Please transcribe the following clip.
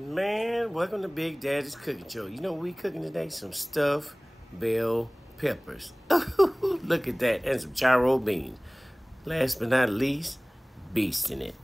Man, welcome to Big Daddy's Cooking Show. You know we cooking today? Some stuffed bell peppers. Look at that. And some charro beans. Last but not least, beasting it.